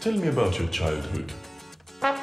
Tell me about your childhood. At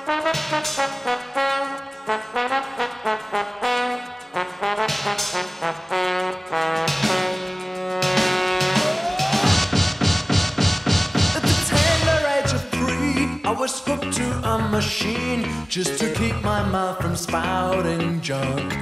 the tender age of three, I was hooked to a machine just to keep my mouth from spouting junk.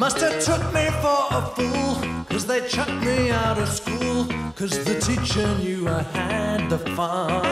Must have took me for a fool, cause they chucked me out of school, cause the teacher knew I had the fun.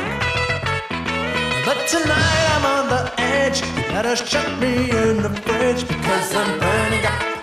But tonight I'm on the edge, let us chuck me in the fridge, because I'm burning up.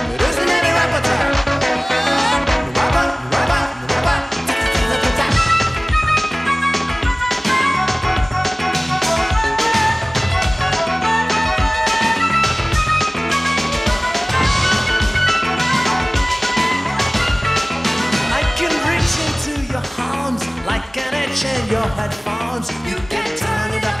headphones, you can turn it up.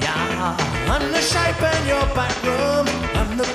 Yeah, I'm the shape in your back room, I'm the